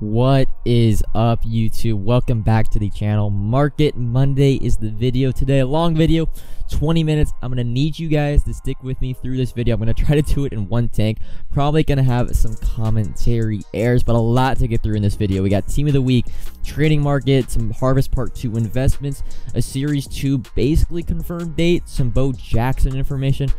What is up YouTube? Welcome back to the channel. Market Monday is the video today. A long video, 20 minutes. I'm going to need you guys to stick with me through this video. I'm going to try to do it in one tank. Probably going to have some commentary errors, but a lot to get through in this video. We got Team of the Week, Trading Market, some Harvest Part 2 investments, a Series 2 basically confirmed date, some Bo Jackson information,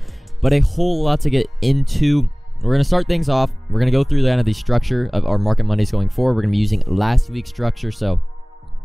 but a whole lot to get into we're going to start things off. We're going to go through the end of the structure of our Market Mondays going forward. We're going to be using last week's structure. So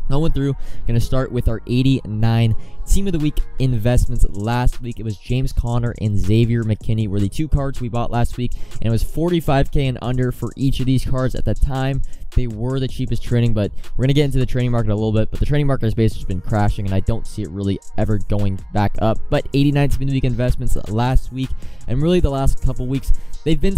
going through, going to start with our 89 Team of the Week investments last week. It was James Conner and Xavier McKinney were the two cards we bought last week, and it was 45k and under for each of these cards at the time. They were the cheapest trading, but we're going to get into the trading market a little bit, but the trading market has basically been crashing, and I don't see it really ever going back up. But 89 Team of the Week investments last week, and really the last couple weeks, they've been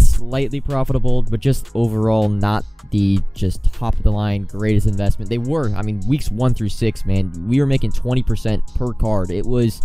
slightly profitable, but just overall not the just top of the line greatest investment. They were, I mean, weeks one through six, man, we were making 20% per card. It was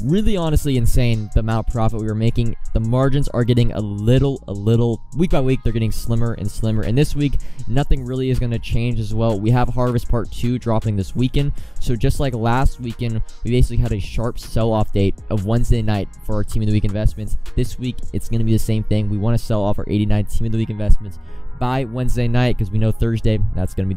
really honestly insane the amount of profit we were making. The margins are getting a little a little week by week they're getting slimmer and slimmer. And this week nothing really is going to change as well. We have harvest part 2 dropping this weekend. So just like last weekend we basically had a sharp sell off date of wednesday night for our team of the week investments. This week it's going to be the same thing. We want to sell off our 89 team of the week investments by Wednesday night because we know Thursday that's going to be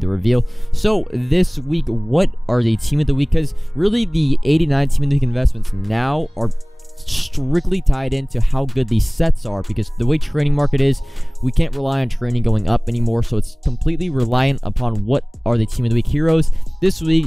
the reveal. So this week, what are the team of the week? Because really the 89 team of the week investments now are strictly tied into how good these sets are because the way trading market is we can't rely on training going up anymore so it's completely reliant upon what are the team of the week heroes this week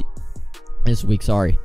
this week sorry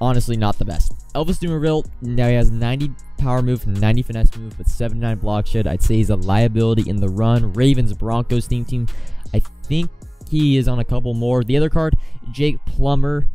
honestly not the best elvis dumervil now he has 90 power move, 90 finesse move, but 79 block shed. I'd say he's a liability in the run. Ravens, Broncos theme team. I think he is on a couple more. The other card, Jake Plummer.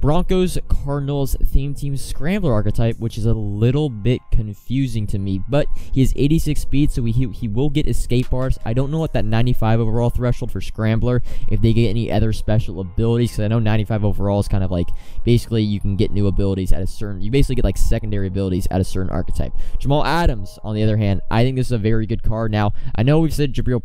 Broncos Cardinals theme team scrambler archetype, which is a little bit confusing to me. But he has 86 speed, so he, he will get escape bars. I don't know what that 95 overall threshold for scrambler, if they get any other special abilities, because I know 95 overall is kind of like basically you can get new abilities at a certain, you basically get like secondary abilities at a certain archetype. Jamal Adams, on the other hand, I think this is a very good card. Now, I know we've said Jabrill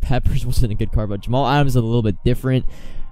Peppers wasn't a good card, but Jamal Adams is a little bit different.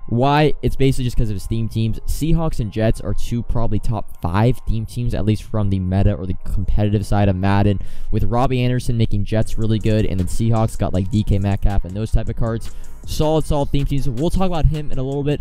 Why? It's basically just because of his theme teams. Seahawks and Jets are two probably top five theme teams, at least from the meta or the competitive side of Madden. With Robby Anderson making Jets really good, and then Seahawks got like DK Metcalf and those type of cards. Solid, solid theme teams. We'll talk about him in a little bit.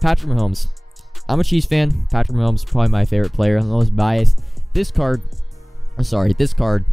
Patrick Mahomes. I'm a Chiefs fan. Patrick Mahomes is probably my favorite player. I'm the most biased. This card, I'm sorry, this card,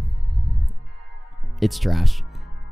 it's trash.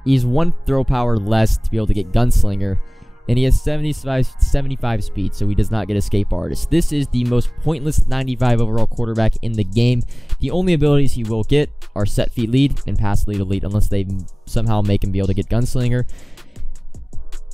He's one throw power less to be able to get Gunslinger and he has 75, 75 speed, so he does not get escape artist. This is the most pointless 95 overall quarterback in the game. The only abilities he will get are set feet lead and pass lead elite, unless they somehow make him be able to get gunslinger.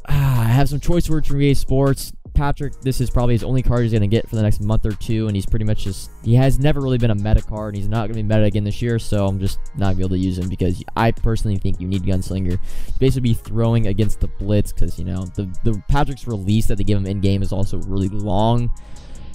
Ah, I have some choice words from EA Sports. Patrick, this is probably his only card he's going to get for the next month or two, and he's pretty much just, he has never really been a meta card, and he's not going to be meta again this year, so I'm just not going to be able to use him because I personally think you need Gunslinger. To basically be throwing against the Blitz because, you know, the, the Patrick's release that they give him in-game is also really long.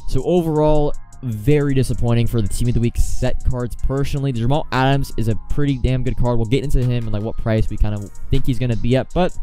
So overall, very disappointing for the team of the week set cards. Personally jamal adams is a pretty damn good card. We'll get into him and like what price we kind of think he's going to be at but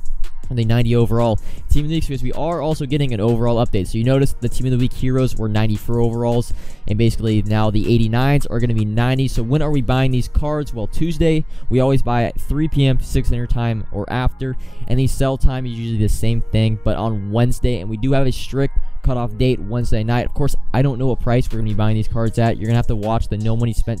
the 90 overall. Team of the week we are also getting an overall update. So you notice the team of the week heroes were 94 overalls and basically now the 89s are going to be 90 so when are we buying these cards? Well tuesday we always buy at 3 p.m 6 dinner time or after. And the sell time is usually the same thing but on wednesday and we do have a strict cutoff date Wednesday night. Of course, I don't know what price we're going to be buying these cards at. You're going to have to watch the No Money Spent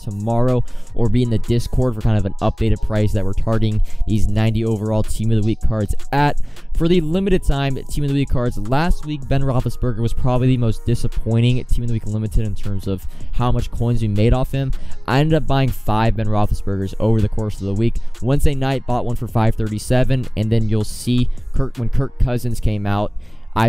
tomorrow or be in the Discord for kind of an updated price that we're targeting these 90 overall Team of the Week cards at. For the limited time Team of the Week cards, last week Ben Roethlisberger was probably the most disappointing Team of the Week limited in terms of how much coins we made off him. I ended up buying five Ben Roethlisbergers over the course of the week. Wednesday night, bought one for 537, and then you'll see Kirk when Kirk Cousins came out. I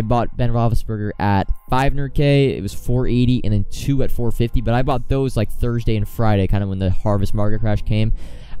bought Ben Roethlisberger at 500k. It was 480, and then two at 450. But I bought those like Thursday and Friday, kind of when the harvest market crash came.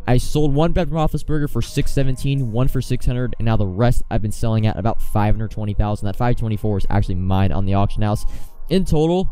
I sold one Ben Roethlisberger for 617, one for 600, and now the rest I've been selling at about 520,000. That 524 is actually mine on the auction house. In total,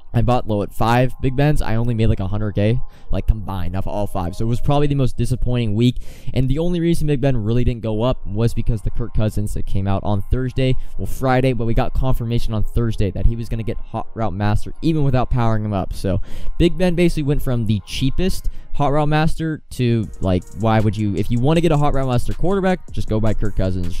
I bought low at five Big Bens. I only made like 100k, like combined off all five. So it was probably the most disappointing week. And the only reason Big Ben really didn't go up was because the Kirk Cousins that came out on Thursday, well Friday, but we got confirmation on Thursday that he was going to get Hot Route Master even without powering him up. So Big Ben basically went from the cheapest Hot Route Master to like, why would you, if you want to get a Hot Route Master quarterback, just go buy Kirk Cousins. There's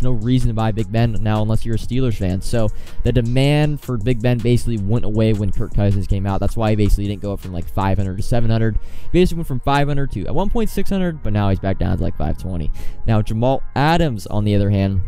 no reason to buy Big Ben now unless you're a Steelers fan. So the demand for Big Ben basically went away when Kirk Cousins came out. That's why he basically didn't go up from like 500 to 700. He basically went from 500 to at one point 600, but now he's back down to like 520. Now Jamal Adams, on the other hand,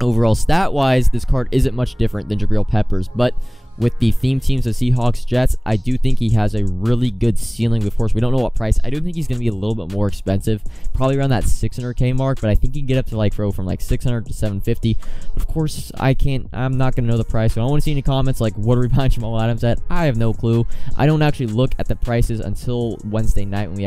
overall stat wise, this card isn't much different than Jabrill Peppers, but with the theme teams of Seahawks Jets, I do think he has a really good ceiling. Of course, we don't know what price. I do think he's going to be a little bit more expensive, probably around that 600k mark, but I think he can get up to like throw from like 600 to 750. Of course, I can't, I'm not going to know the price, so I don't want to see any comments like, what are we buying Jamal Adams at? I have no clue. I don't actually look at the prices until Wednesday night when we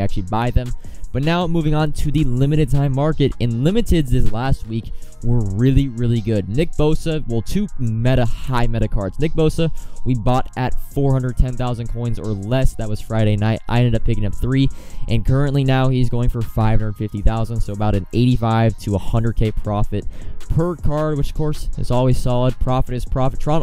actually buy them. But now moving on to the limited time market. In limiteds this last week were really, really good. Nick Bosa, well, two meta high meta cards. Nick Bosa, we bought at 410,000 coins or less. That was Friday night. I ended up picking up three, and currently now he's going for 550,000, so about an 85 to 100k profit per card, which of course is always solid. Profit is profit. Terron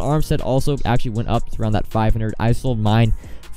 Armstead also actually went up around that 500. I sold mine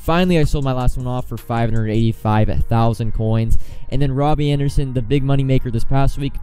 Finally, I sold my last one off for 585,000 coins. And then Robby Anderson, the big money maker this past week.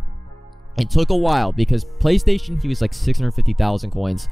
It took a while because PlayStation, he was like 650,000 coins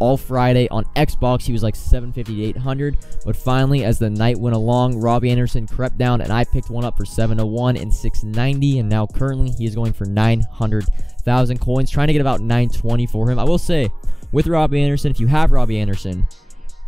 all Friday. On Xbox, he was like 750 to 800. But finally, as the night went along, Robby Anderson crept down and I picked one up for 701 and 690. And now currently he is going for 900,000 coins, trying to get about 920 for him. I will say, with Robby Anderson, if you have Robby Anderson,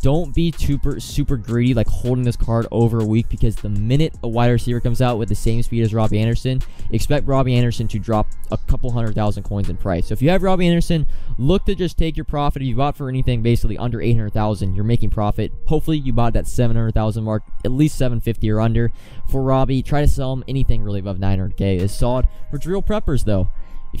don't be super super greedy like holding this card over a week because the minute a wide receiver comes out with the same speed as Robby Anderson, expect Robby Anderson to drop a couple hundred thousand coins in price. So if you have Robby Anderson, look to just take your profit. If you bought for anything basically under 800,000, you're making profit. Hopefully you bought that 700,000 mark, at least 750 or under for Robbie. Try to sell him anything really above 900k is solid. For Jabrill Peppers though, if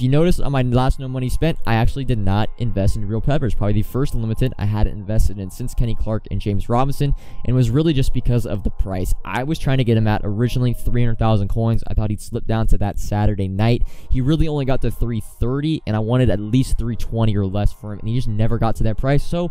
you notice on my last no money spent, I actually did not invest in Jabrill Peppers. Probably the first limited I hadn't invested in since Kenny Clark and James Robinson, and was really just because of the price. I was trying to get him at originally 300,000 coins. I thought he'd slip down to that Saturday night. He really only got to 330, and I wanted at least 320 or less for him, and he just never got to that price. So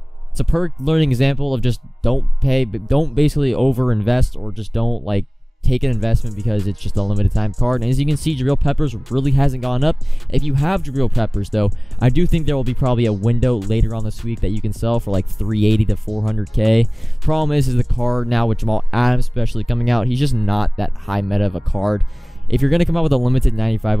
it's a per learning example of just don't pay, don't basically over invest or just don't like take an investment because it's just a limited time card. And as you can see, Jabrill Peppers really hasn't gone up. If you have Jabrill Peppers, though, I do think there will be probably a window later on this week that you can sell for like 380 to 400k. Problem is, is the card now with Jamal Adams especially coming out, he's just not that high meta of a card. If you're going to come out with a limited 95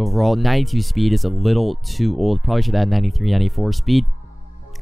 overall, 92 speed is a little too old. Probably should add 93, 94 speed.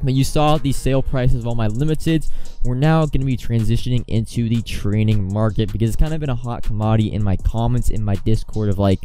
But you saw the sale prices of all my limiteds. We're now going to be transitioning into the training market because it's kind of been a hot commodity in my comments in my Discord of like,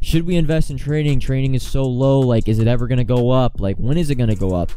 should we invest in trading? Trading is so low. Like, is it ever going to go up? Like, when is it going to go up?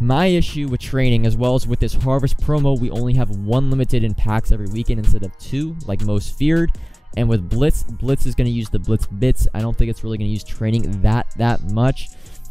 My issue with training, as well as with this harvest promo, we only have one limited in packs every weekend instead of two, like most feared. And with Blitz, Blitz is going to use the Blitz bits. I don't think it's really going to use training that that much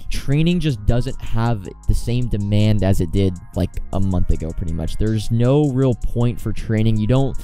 training just doesn't have the same demand as it did like a month ago pretty much. There's no real point for training. You don't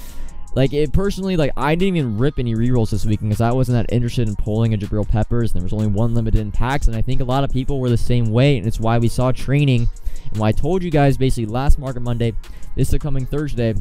like it personally like i didn't even rip any rerolls this weekend because i wasn't that interested in pulling a jabrill peppers there was only one limited in packs and i think a lot of people were the same way and it's why we saw training. And why i told you guys basically last market monday this is coming thursday.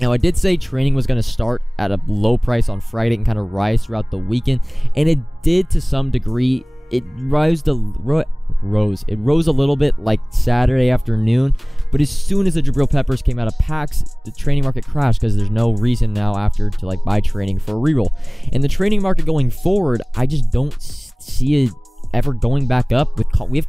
Now, I did say training was going to start at a low price on Friday and kind of rise throughout the weekend, and it did to some degree it rose the ro- rose it rose a little bit like Saturday afternoon, but as soon as the Jabrill Peppers came out of packs, the training market crashed because there's no reason now after to like buy training for a reroll. And the training market going forward, I just don't see it ever going back up. With we have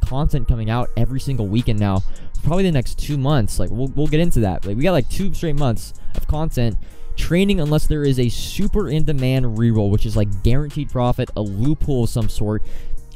content coming out every single weekend now, probably the next two months. Like we'll we'll get into that. Like we got like two straight months of content training unless there is a super in demand reroll, which is like guaranteed profit, a loophole of some sort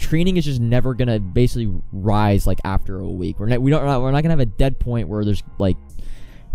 training is just never gonna basically rise like after a week. We're not we don't we're not gonna have a dead point where there's like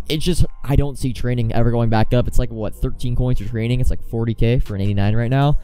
it's just I don't see training ever going back up. It's like what 13 coins for training. It's like 40k for an 89 right now.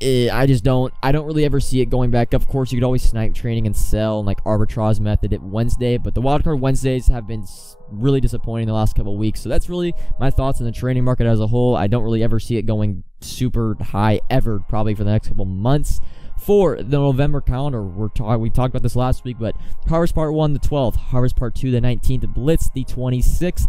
eh, I just don't. I don't really ever see it going back. Up. Of course, you could always snipe training and sell and like arbitrage method at Wednesday, but the wildcard Wednesdays have been really disappointing the last couple weeks. So that's really my thoughts on the training market as a whole. I don't really ever see it going super high ever, probably for the next couple months. For the November calendar, we're talking. We talked about this last week, but Harvest Part One, the 12th, Harvest Part Two, the 19th, Blitz, the 26th,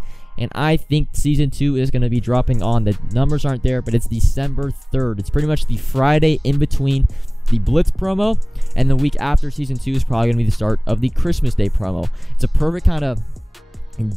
and I think season two is going to be dropping on. The numbers aren't there, but it's December 3rd. It's pretty much the Friday in between the Blitz promo, and the week after season two is probably going to be the start of the Christmas Day promo. It's a perfect kind of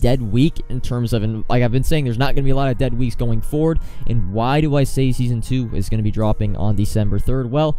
dead week in terms of, and like I've been saying, there's not going to be a lot of dead weeks going forward. And why do I say season two is going to be dropping on December 3rd? Well,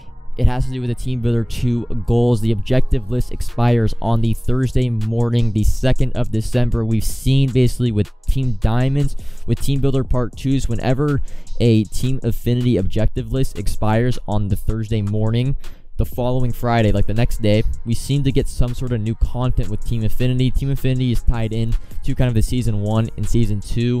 it has to do with the Team Builder 2 goals. The objective list expires on the Thursday morning, the 2nd of December. We've seen basically with Team Diamonds, with Team Builder Part 2s, whenever a Team Affinity objective list expires on the Thursday morning, the following Friday, like the next day, we seem to get some sort of new content with Team Affinity. Team Affinity is tied in to kind of the season one and season two,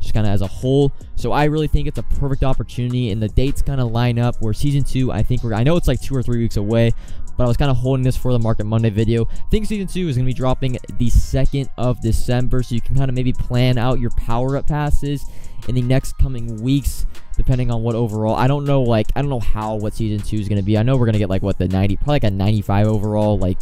just kind of as a whole. So I really think it's a perfect opportunity, and the dates kind of line up where season two, I think we're, I know it's like two or three weeks away, but I was kind of holding this for the Market Monday video. I think season two is going to be dropping the 2nd of December, so you can kind of maybe plan out your power-up passes in the next coming weeks depending on what overall. I don't know, like, I don't know how what season two is going to be. I know we're going to get, like, what, the 90, probably like a 95 overall, like,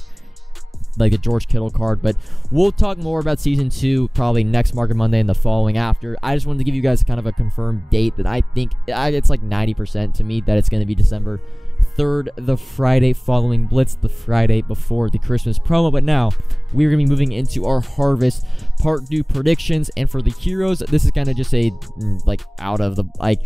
like the George Kittle card, but we'll talk more about season two probably next Market Monday and the following after. I just wanted to give you guys kind of a confirmed date that I think it's like 90% to me that it's going to be December 3rd, the Friday following Blitz, the Friday before the Christmas promo. But now we're going to be moving into our Harvest Part 2 predictions. And for the heroes, this is kind of just a, mm, like, out of the, like,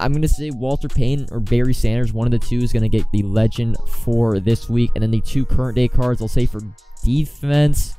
I'm going to say Walter Payton or Barry Sanders. One of the two is going to get the legend for this week. And then the two current day cards, I'll say for defense,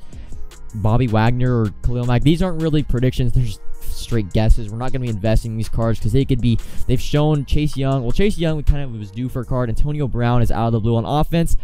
Bobby Wagner or Khalil Mack. These aren't really predictions. They're just straight guesses. We're not going to be investing in these cards because they could be. They've shown Chase Young. Well, Chase Young we kind of was due for a card. Antonio Brown is out of the blue on offense.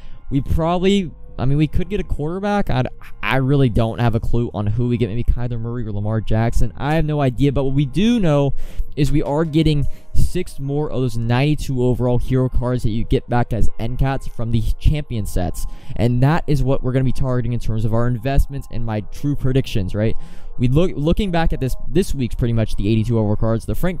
We probably. I mean, we could get a quarterback. I, I really don't have a clue on who we get. Maybe Kyler Murray or Lamar Jackson. I have no idea. But what we do know is we are getting six more of those 92 overall hero cards that you get back as NCATs from the champion sets. And that is what we're going to be targeting in terms of our investments and my true predictions, right? we look looking back at this this week's pretty much the 82 over cards. The Frank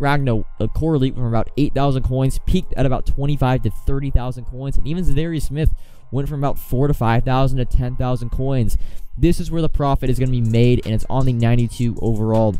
Ragnow uh, core elite from about 8,000 coins peaked at about 25 to 30,000 coins, and even Za'Darius Smith went from about 4 to 5,000 to 10,000 coins. This is where the profit is going to be made, and it's on the 92 overall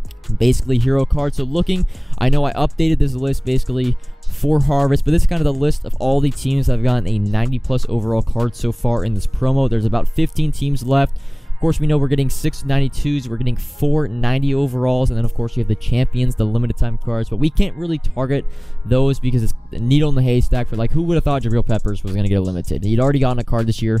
basically hero card. So looking, I know I updated this list basically for Harvest, but this is kind of the list of all the teams that have gotten a 90 plus overall card so far in this promo. There's about 15 teams left. Of course, we know we're getting 692s, we're getting 490 overalls, and then of course you have the champions, the limited time cards, but we can't really target those because it's a needle in the haystack for like who would have thought Jabrill Peppers was going to get a limited. He'd already gotten a card this year.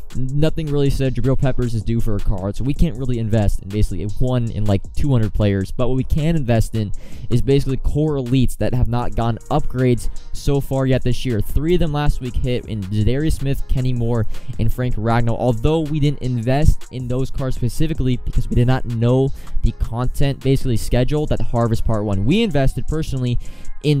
Nothing really said Jabrill Peppers is due for a card, so we can't really invest in basically one in like 200 players. But what we can invest in is basically core elites that have not gotten upgrades so far yet this year. Three of them last week hit in Darius Smith, Kenny Moore, and Frank Ragnow. Although we didn't invest in those cards specifically because we did not know the content basically schedule that Harvest Part 1. We invested personally in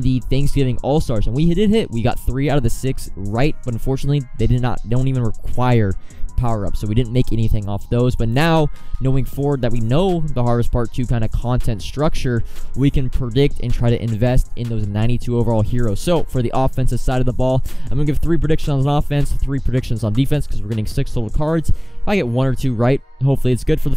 the Thanksgiving All Stars, and we did hit. We got three out of the six right, but unfortunately, they did not. Don't even require power up, so we didn't make anything off those. But now, knowing forward that we know the Harvest Part 2 kind of content structure, we can predict and try to invest in those 92 overall heroes. So, for the offensive side of the ball, I'm going to give three predictions on offense, three predictions on defense, because we're getting six total cards. If I get one or two right, hopefully it's good for the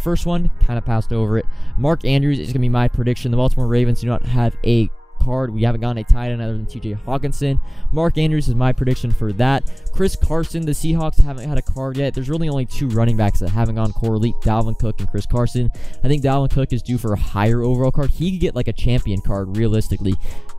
first one. Kind of passed over it. Mark Andrews is going to be my prediction. The Baltimore Ravens do not have a card. We haven't gotten a tight end other than TJ Hockenson. Mark Andrews is my prediction for that. Chris Carson, the Seahawks haven't had a card yet. There's really only two running backs that haven't gone core elite, Dalvin Cook and Chris Carson. I think Dalvin Cook is due for a higher overall card. He could get like a champion card realistically,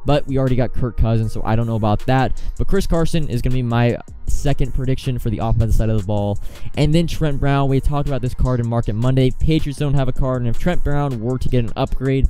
but we already got Kirk Cousins, so I don't know about that. But Chris Carson is going to be my second prediction for the offensive side of the ball. And then Trent Brown, we talked about this card in Market Monday. Patriots don't have a card, and if Trent Brown were to get an upgrade,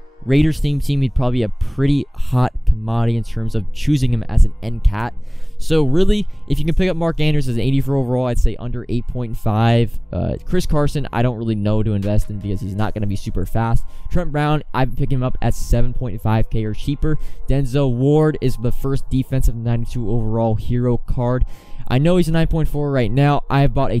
Raiders theme team, he'd probably be a pretty hot commodity in terms of choosing him as an end cat. So really, if you can pick up Mark Andrews as an 84 overall, I'd say under 8.5. Uh, Chris Carson, I don't really know to invest in because he's not going to be super fast. Trent Brown, I've picked him up at 7.5k or cheaper. Denzel Ward is the first defensive 92 overall hero card. I know he's a 9.4 right now. I have bought a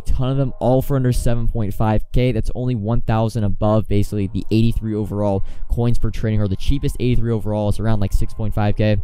ton of them, all for under 7.5k. That's only 1,000 above, basically, the 83 overall coins per trading, or the cheapest 83 overall is around like 6.5k.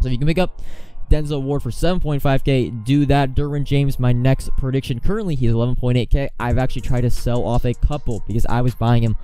So if you can pick up Denzel Ward for 7.5k. Do that. Derwin James, my next prediction. Currently, he's 11.8k. I've actually tried to sell off a couple because I was buying him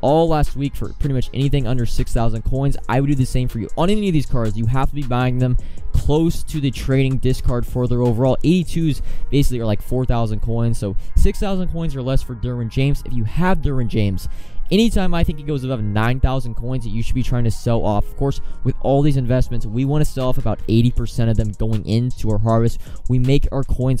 all last week for pretty much anything under 6,000 coins. I would do the same for you. On any of these cards, you have to be buying them close to the trading discard for their overall. 82s basically are like 4,000 coins, so 6,000 coins or less for Derwin James. If you have Derwin James, Anytime I think it goes above 9,000 coins that you should be trying to sell off. Of course, with all these investments, we want to sell off about 80% of them going into our harvest. We make our coins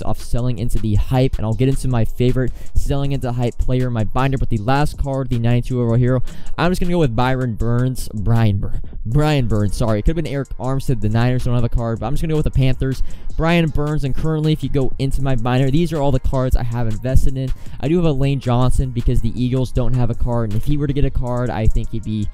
off selling into the hype, and I'll get into my favorite selling into hype player, my binder. But the last card, the 92 overall hero, I'm just going to go with Byron Burns. Brian, Bur Brian Burns, sorry. It could have been Arik Armstead. The Niners don't have a card, but I'm just going to go with the Panthers. Brian Burns, and currently, if you go into my binder, these are all the cards I have invested in. I do have a Lane Johnson because the Eagles don't have a card, and if he were to get a card, I think he'd be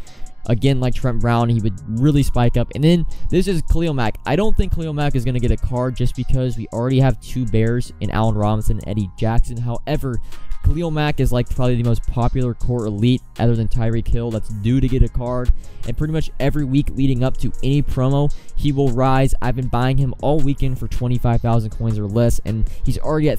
again like Trent Brown, he would really spike up. And then this is Khalil Mack. I don't think Khalil Mack is going to get a card just because we already have two Bears in Allen Robinson and Eddie Jackson. However, Khalil Mack is like probably the most popular core elite other than Tyreek Hill that's due to get a card. And pretty much every week leading up to any promo, he will rise. I've been buying him all weekend for 25,000 coins or less, and he's already at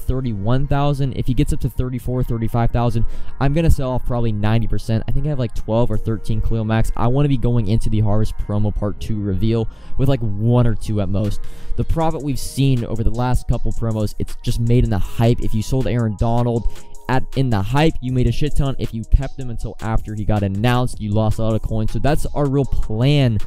31,000. If he gets up to 34, 35,000, I'm going to sell off probably 90%. I think I have like 12 or 13 Khalil Macks. I want to be going into the Harvest promo part 2 reveal with like one or two at most. The profit we've seen over the last couple promos, it's just made in the hype. If you sold Aaron Donald, at in the hype, you made a shit ton. If you kept him until after he got announced, you lost a lot of coins. So that's our real plan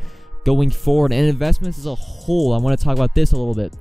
going forward. And investments as a whole, I want to talk about this a little bit.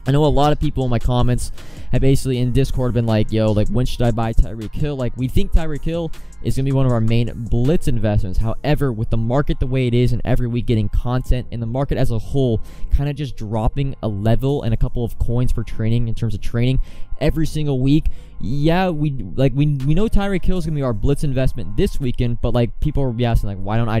I know a lot of people in my comments have basically in Discord been like, yo, like, when should I buy Tyreek Hill? Like, we think Tyreek Hill is going to be one of our main blitz investments. However, with the market the way it is and every week getting content and the market as a whole kind of just dropping a level and a couple of coins per training in terms of training every single week, yeah, we like we we know Tyreek Hill is gonna be our blitz investment this weekend, but like people will be asking like, why don't I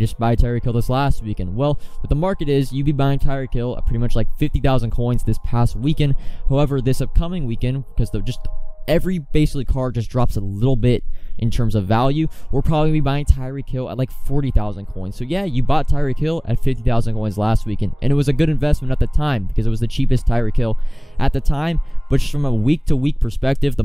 just buy Tyreek Hill this last weekend? Well, what the market is, you'd be buying Tyreek Hill at pretty much like 50,000 coins this past weekend. However, this upcoming weekend, because the just every basically card just drops a little bit in terms of value. We're probably be buying Tyreek Hill at like 40,000 coins. So yeah, you bought Tyreek Hill at 50,000 coins last weekend, and it was a good investment at the time because it was the cheapest Tyreek Hill at the time. But just from a week to week perspective, the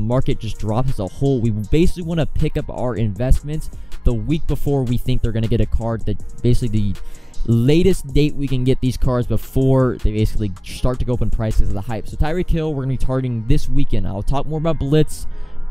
market just drops as a whole. We basically want to pick up our investments the week before we think they're going to get a card that basically the latest date we can get these cards before they basically start to go up in price of the hype. So Tyreek Hill, we're going to be targeting this weekend. I'll talk more about Blitz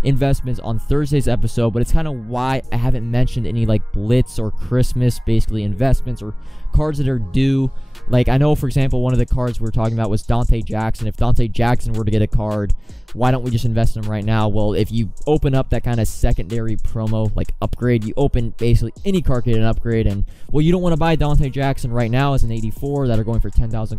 investments on Thursday's episode, but it's kind of why I haven't mentioned any like Blitz or Christmas basically investments or cards that are due like, I know, for example, one of the cards we are talking about was Donte Jackson. If Donte Jackson were to get a card, why don't we just invest in him right now? Well, if you open up that kind of secondary promo, like upgrade, you open basically any card get an upgrade, and, well, you don't want to buy Donte Jackson right now as an 84 that are going for 10,000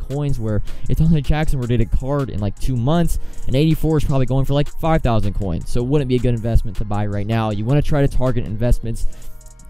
coins, where if Donte Jackson were to get a card in like two months, an 84 is probably going for like 5,000 coins. So it wouldn't be a good investment to buy right now. You want to try to target investments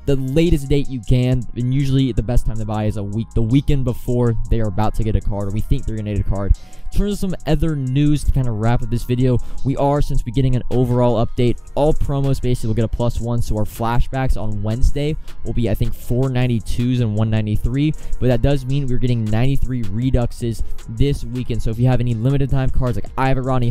the latest date you can, and usually the best time to buy is a week, the weekend before they are about to get a card, or we think they're to get a card. In terms of some other news to kind of wrap up this video, we are, since we're getting an overall update, all promos basically will get a plus one, so our flashbacks on Wednesday will be, I think, 492s and 193, but that does mean we're getting 93 reduxes this weekend, so if you have any limited time cards, like I have a Ronnie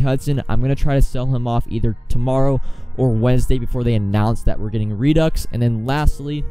Hudson, I'm to try to sell him off either tomorrow or Wednesday before they announce that we're getting Redux. And then lastly,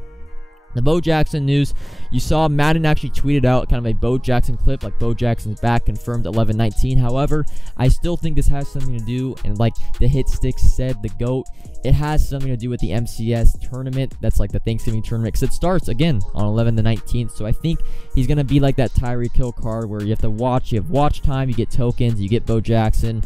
the Bo Jackson news. You saw Madden actually tweeted out kind of a Bo Jackson clip, like Bo Jackson's back, confirmed 11-19. However, I still think this has something to do, and like the hit sticks said, the GOAT, it has something to do with the MCS tournament. That's like the Thanksgiving tournament, because it starts, again, on 11 the 19th. So I think he's going to be like that Tyreek Hill card where you have to watch, you have watch time, you get tokens, you get Bo Jackson.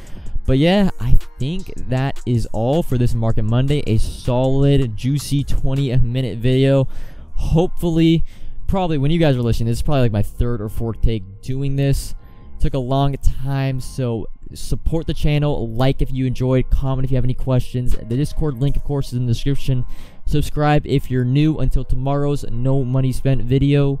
But yeah, I think that is all for this Market Monday. A solid, juicy 20 minute video. hopefully, probably when you guys are listening, this is probably like my third or fourth take doing this. Took a long time, so support the channel, like if you enjoyed, comment if you have any questions. The Discord link, of course, is in the description. Subscribe if you're new until tomorrow's No Money Spent video.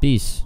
Peace.